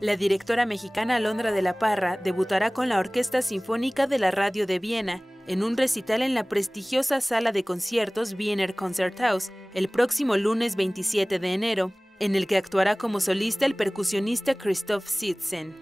La directora mexicana Alondra de la Parra debutará con la Orquesta Sinfónica de la Radio de Viena en un recital en la prestigiosa sala de conciertos Wiener Concerthaus el próximo lunes 27 de enero, en el que actuará como solista el percusionista Christoph Sitzen.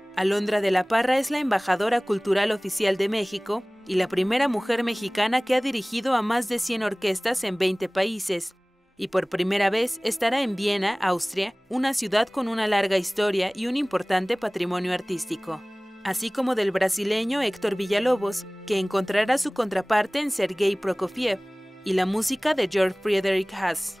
Alondra de la Parra es la embajadora cultural oficial de México y la primera mujer mexicana que ha dirigido a más de 100 orquestas en 20 países, y por primera vez estará en Viena, Austria, una ciudad con una larga historia y un importante patrimonio artístico, así como del brasileño Héctor Villalobos, que encontrará su contraparte en Sergei Prokofiev, y la música de George Friedrich Haas.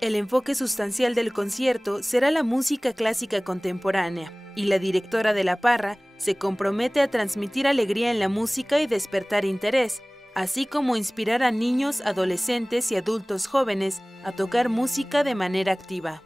El enfoque sustancial del concierto será la música clásica contemporánea, y la directora de La Parra se compromete a transmitir alegría en la música y despertar interés, así como inspirar a niños, adolescentes y adultos jóvenes a tocar música de manera activa.